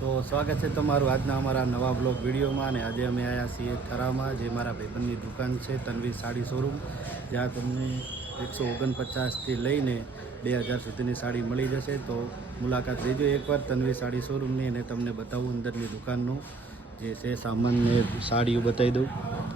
તો સ્વાગત છે તમારું આજના અમારા નવા બ્લોગ વિડીયોમાં અને આજે અમે આવ્યા છીએ થરામાં, જે મારા ભાઈબંધની દુકાન છે તનવીર સાડી શોરૂમ જ્યાં તમને એકસો ઓગણપચાસથી લઈને બે હજાર સુધીની સાડી મળી જશે. તો મુલાકાત લેજો એકવાર તનવી સાડી શોરૂમની અને તમને બતાવું અંદરની દુકાનનું. જે છે સામાન્ય સાડીઓ બતાવી દઉં.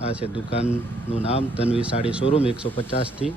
આ છે દુકાનનું નામ, તનવી સાડી શોરૂમ એકસો પચાસથી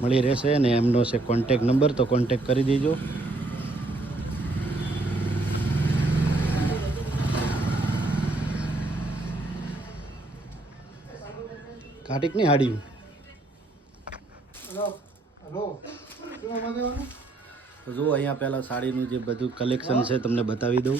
મળી રહેશે અને એમનો છે કોન્ટેક નંબર તો કોન્ટેક કરી દેજો. કાટિકની હાડી. તો જુઓ અહીંયા પહેલાં સાડીનું જે બધું કલેક્શન છે તમને બતાવી દઉં.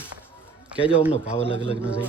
કહેજો અમનો ભાવ અલગ અલગનો છે.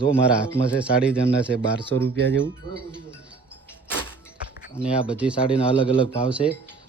જો મારા હાથમાં છે સાડી તેમના છે બારસો રૂપિયા જેવું. અને આ બધી સાડીના અલગ અલગ ભાવ છે.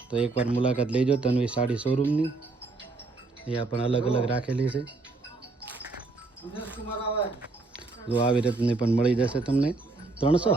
તો એકવાર મુલાકાત લેજો તન્વી સાડી શોરૂમની એ પણ અલગ અલગ રાખેલી છે. જો આવી રીતની પણ મળી જશે તમને ત્રણસો?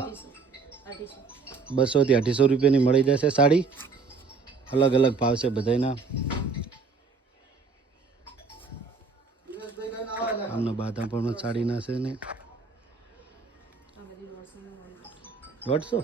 બસોથી અઢીસો રૂપિયાની મળી જશે સાડી. અલગ અલગ ભાવ છે બધાના આમનો બાદામ પણ સાડીના છે ને. દોઢસો?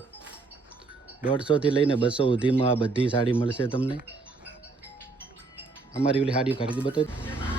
દોઢસોથી લઈને બસો સુધીમાં આ બધી સાડી મળશે તમને. અમારી ઓલી સાડી ખરીદી બતાવી.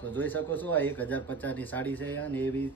તો જોઈ શકો છો, આ એક હજાર પચાસની સાડી છે અને એવી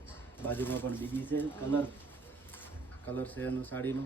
બાજુમાં પણ બીજી છે. કલર કલર છે એનો સાડીનો.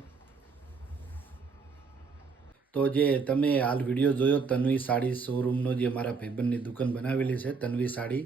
તો જે તમે હાલ વીડિયો જોયો, તન્વી સાડી શોરૂમનો જે મારા ભાઈબંધની દુકાન બનાવેલી છે, તન્વી સાડી.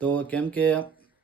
તો કેમ કે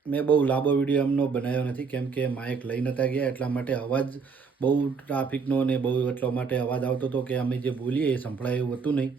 મેં બહુ લાંબો વીડિયો એમનો બનાવ્યો નથી, કેમ કે માઇક લઈ નતા ગયા, એટલા માટે અવાજ બહુ ટ્રાફિકનો ને બહુ એટલા માટે અવાજ આવતો હતો કે અમે જે બોલીએ એ સંભળાય એવું હતું નહીં.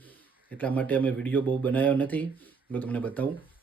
એટલા માટે અમે વીડિયો બહુ બનાવ્યો નથી. હું તમને બતાવું.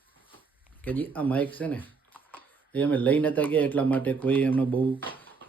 કે જે, આ માઇક છે ને, એ અમે લઈ નતા ગયા એટલા માટે કોઈ એમનો બહુ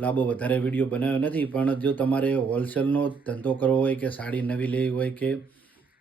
લાંબો વધારે વીડિયો બનાવ્યો નથી. પણ જો તમારે હોલસેલનો ધંધો કરવો હોય કે સાડી નવી લેવી હોય કે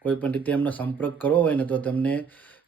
કોઈ પણ રીતે એમનો સંપર્ક કરવો હોય ને, તો તમને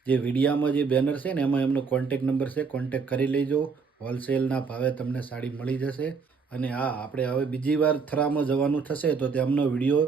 જે વિડીયામાં જે બેનર છે ને, એમાં એમનો કોન્ટેક નંબર છે કોન્ટેક કરી લેજો. હોલસેલના ભાવે તમને સાડી મળી જશે. અને હા, આપણે હવે બીજી વાર થરામાં જવાનું થશે તો તેમનો વીડિયો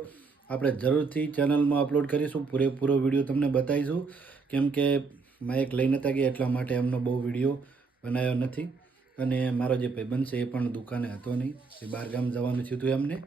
આપણે જરૂરથી ચેનલમાં અપલોડ કરીશું. પૂરેપૂરો વીડિયો તમને બતાવીશું. કેમ કે માઇક લઈ નતા ગયા એટલા માટે એમનો બહુ વીડિયો બનાવ્યો નથી. અને મારો જે ભાઈબંધ છે એ પણ દુકાને હતો નહીં. એ બહારગામ જવાનું થયું હતું એમને.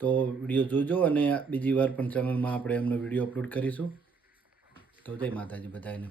તો વીડિયો જોજો અને બીજી વાર પણ ચેનલમાં આપણે એમનો વીડિયો અપલોડ કરીશું. તો જય માતાજી બધાને.